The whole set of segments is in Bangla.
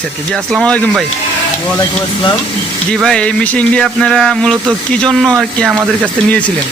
জি আসসালামু আলাইকুম ভাই। ওয়ালাইকুম আসসালাম। জি ভাই এই মেশিনটি আপনারা মূলত কি জন্য আর কি আমাদের কাছ থেকে নিয়েছিলেন?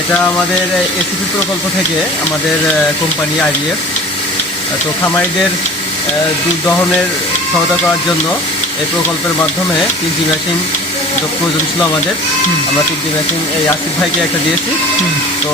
এটা আমাদের এসিপি প্রকল্প থেকে আমাদের কোম্পানি আইডিএফ। তো খামারিদের দুধ দহনের সহায়তা করার জন্য এই প্রকল্পের মাধ্যমে তিনটি মেশিন প্রয়োজন ছিল আমাদের। আমরা তিনটি মেশিন এই আসিফ ভাইকে একটা দিয়েছি। তো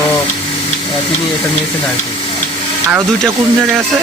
তিনি এটা নিয়েছেন আর কি। আরও দুইটা কোন জায়গায় আছে?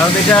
আর এটা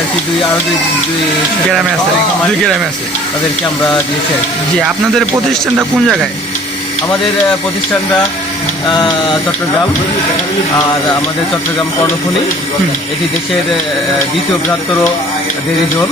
আর কি দুই আরও দুই দুই গ্রামে আছে খামারি, দুই গ্রামে আছে। তাদেরকে আমরা দিয়েছি। জি আপনাদের প্রতিষ্ঠানটা কোন জায়গায়? আমাদের প্রতিষ্ঠানটা চট্টগ্রাম। আর আমাদের চট্টগ্রাম কর্ণফুলি। এটি দেশের দ্বিতীয় বৃহত্তর ডেরি জোন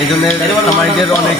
এই জন্য খামারিদের অনেক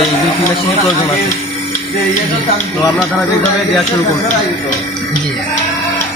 এই মেশিনের প্রয়োজন আছে। তো আমরা ধারাবাহিকভাবে দেওয়া শুরু করছি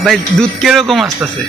ভাই দুধ কীরকম আসতেছে?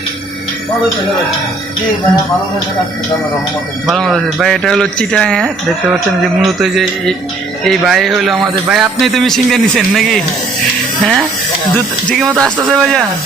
ভালো মতো। ভাই, এটা হলো চিটা হ্যাঁ? দেখতে পাচ্ছেন যে মূলত যে এই- ভাই হলো আমাদের ভাই, আপনি তো মেশিনটা নিছেন নাকি? হ্যাঁ? দুধ ঠিক মতো আসতেছে ভাইয়া?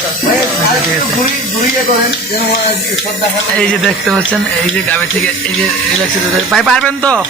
এই যে দেখতে পাচ্ছেন, এই যে গাবে থেকে এই যে ভাই, পারবেন তো?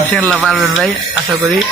ইনশাল্লাহ পারবেন ভাই, আশা করি।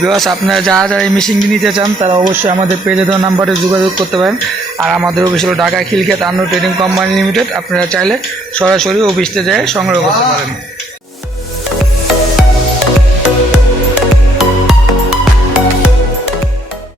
বিকজ আপনারা যারা যারা এই মেশিনটি নিতে চান, তারা অবশ্যই আমাদের পেজে দেওয়া নাম্বারে যোগাযোগ করতে পারেন। আর আমাদের অফিস হলো ঢাকা খিলক্ষেত আন্ন ট্রেডিং কোম্পানি লিমিটেড আপনারা চাইলে সরাসরি অফিসতে যেয়ে সংগ্রহ করতে পারেন।